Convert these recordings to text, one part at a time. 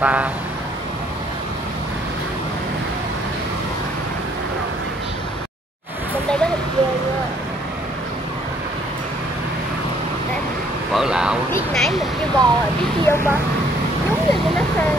ta. Phở lạo biết nãy mình kêu bò rồi biết chi không ba? Đúng như cho nó phê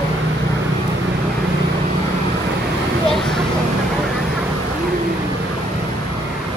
em sống một mình đâu là không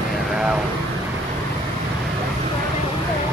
nè rau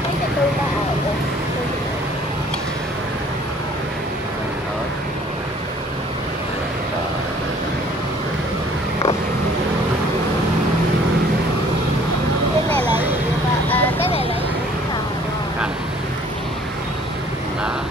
thấy cho tôi là ở ớt cái này là gì vậy ba à, cái này là gì Ờ, hành lá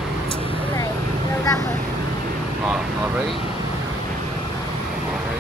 cái này rau răm hả ngò ngò rí ngò rí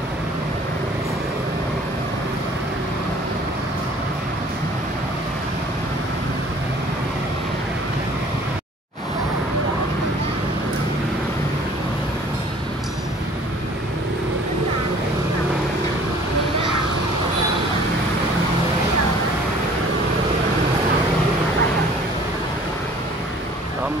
tôm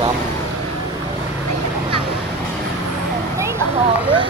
lòng tí đồng hồ nữa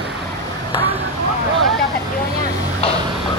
rồi cho thịt vô nha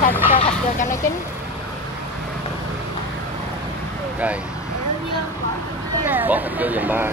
thịt cho thịt vô cho nó chín rồi bó thịt vô dùm ba.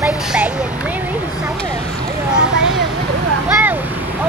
Đây bạn nhìn mấy miếng thịt sống rồi. Wow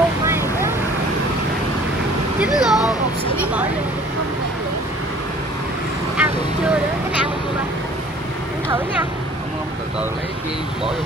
oh my god. Chín luôn. Một sự bí bỏ luôn không ăn được. Chưa nữa cái nào ăn chưa ba? Ăn thử nha. Không không từ từ lấy kia bỏ vô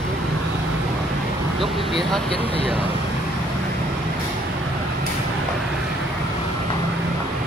chút cái kia hết chín bây giờ.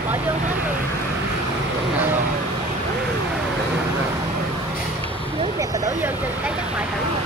Bỏ vô hết không nước này mà đổ vô trên cái chắc phải nha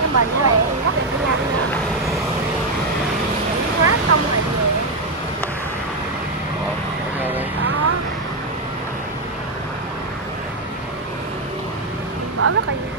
cái mình như vậy rất là nhanh. Quá không là nhẹ bỏ đi đó rất là nhiều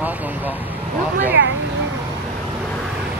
bỏ hết luôn con. Bỏ nước hết mới ra.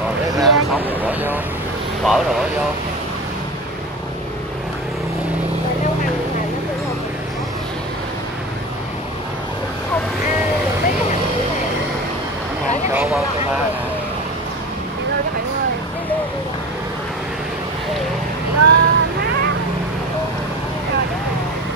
Bỏ cái ra sống rồi bỏ vô. Bỏ rồi bỏ vô mà nấu ăn như này nó cũng không không ăn được mấy cái hạt như này không ăn cho bao cho ba nè Đi thôi các bạn ơi Đi luôn, đi luôn. Ờ, má. Rồi,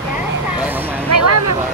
chả sao. đây không ăn May bỏ quá cho mà. ba.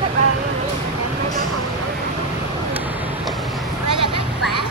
Chắc là em mấy cái không Đây là các quả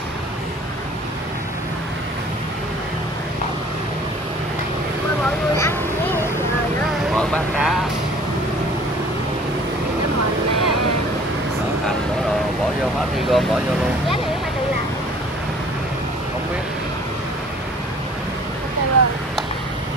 Mời mọi người ăn nhé Trời ơi bỏ bát đá Cái mình nè bỏ hành bỏ đồ bỏ vô hết đi gom bỏ vô luôn Giá này các bạn tự làm không biết Ok rồi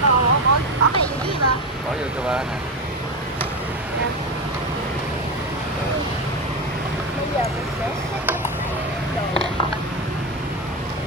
Ờ, bỏ, bỏ cái này vô chứ gì bà bỏ vô cho ba nè Bây giờ mình sẽ xếp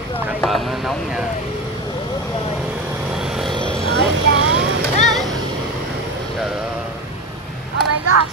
đồ Rồi cẩn thận nó nóng nha Rồi cá trời ơi Oh my god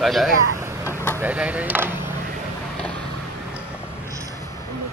rồi để Dạ. để đây đi Oh my god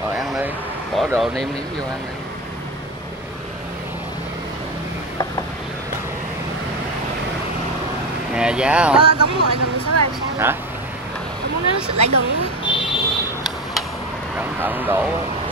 rồi ăn đi. Bỏ đồ nêm nếm vô ăn đi. Nè giá không? Ờ, đóng lại gần sáu làm sao. Hả? Không muốn nó xịt lại gần á. Cẩn thận đổ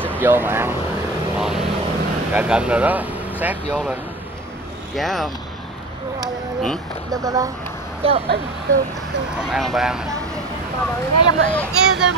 xích vô mà ăn. Rồi gần gần rồi đó. Sát vô rồi. Đó giá không? Ừ? Được rồi. Ba. Cho ít được được không ăn ba ăn à? Rồi đây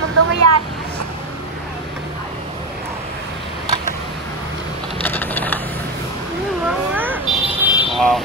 mình tôi ngon quá ngon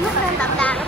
Nước lên đậm đà lắm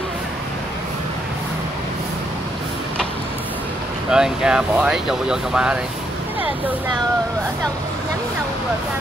rồi anh ca bỏ ấy vô vô cho ba đi. Cái này là đường nào ở trong nhánh đâu vừa ra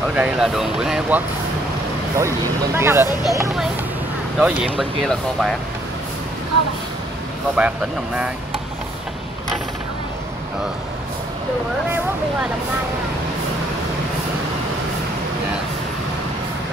ở đây là đường Nguyễn Ái Quốc. Đối diện bên Ba kia là đối diện bên kia là kho bạc. Không kho bạc tỉnh Đồng Nai ờ. Đường ở đây quốc bên ngoài Đồng Nai à nè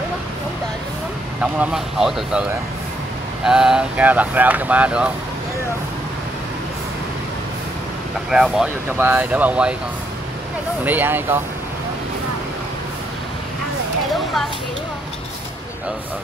Đúng không? Đúng đúng lắm. Nóng lắm á hỏi từ từ em à, ca đặt rau cho ba được không? Dạ rồi đặt rau bỏ vô cho ba để ba quay con. Mình đi ăn đi con? ăn đúng không ba chị đúng không? Ừ ừ.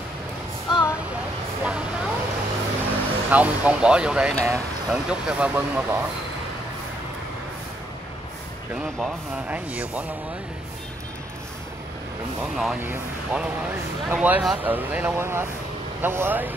Ờ là không không con bỏ vô đây nè. Đợi chút cái ba bưng mà bỏ đừng bỏ ờ, ấy nhiều bỏ lâu quế đi. Đừng bỏ ngò nhiều bỏ lâu quế lâu quế hết ừ lấy lâu quế hết. Lâu quế.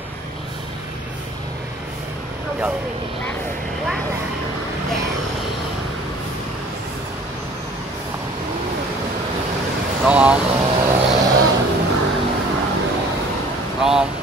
Dạ. ngon không? Ngon không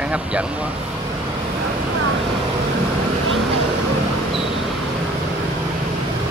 cái hấp dẫn quá.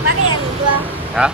Bác cái ăn được chưa hả?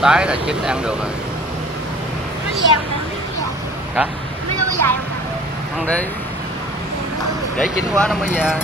Tái là chín ăn được rồi. Nó dài không dài hả? Mấy nó dài không? Ăn đi. Để chín quá nó mới ra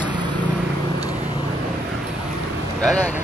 để đây nè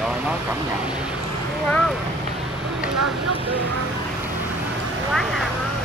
rồi nói cảm nhận đi. ngon ngon chút được ngon quá là ngon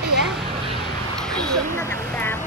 cái gì vậy cái gì nó đậm đà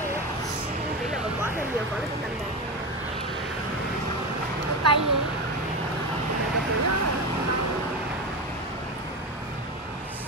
chỉ là mình bỏ thêm nhiều phở nó cũng đậm đà. Tay nữa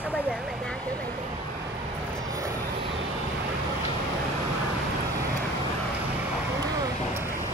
Sao bây giờ cái này ra kiểu này đi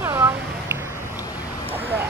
ngon đậm đà.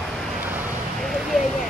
Ăn cái dê nha.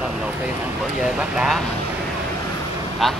Lần đầu tiên ăn phở dê bát đá. Mà. hả?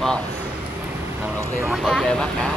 Không lần đầu tiên ăn phở dê bát ngon.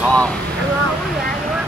Không ngon quá dạ luôn á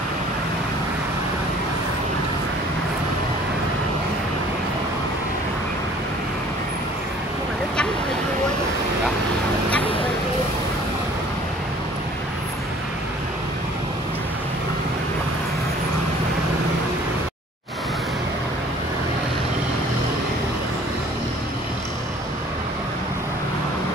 Nhưng mà nước chấm thì hơi chua nha Hả? Chấm thì hơi chua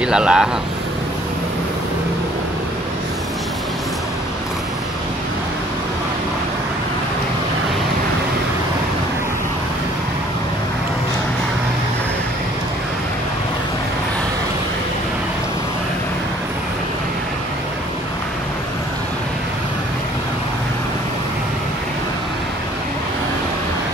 gì lạ lạ ha.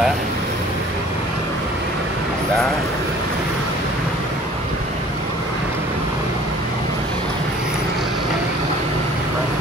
Đá đá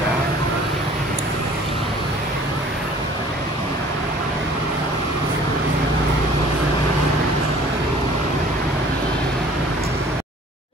đá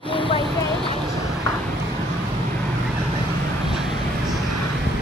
Nhưng quay cái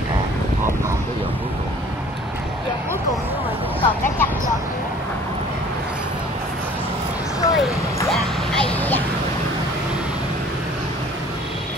ngon ngon ngon cái giờ cuối cùng Giờ cuối cùng nhưng mà cũng còn cá chạch giòn Thôi dạ ai dạ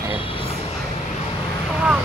Em, Ngon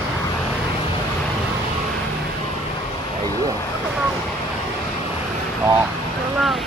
hay dữ không ngon ngon ngon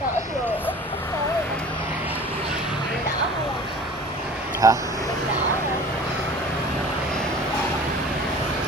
Sợ ít rồi, ít ít thôi Mình đỡ thôi hả?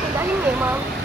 Mình đã những gì không?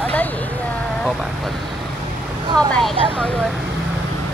ở đối diện uh, kho bạc mình. kho bạc đó mọi người.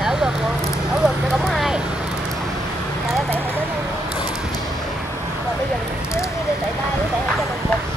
Ở gần ở gần cái cổng hai. Các bạn hãy đến đây và bây giờ mình cứ đi tay tay các bạn hãy cho mình một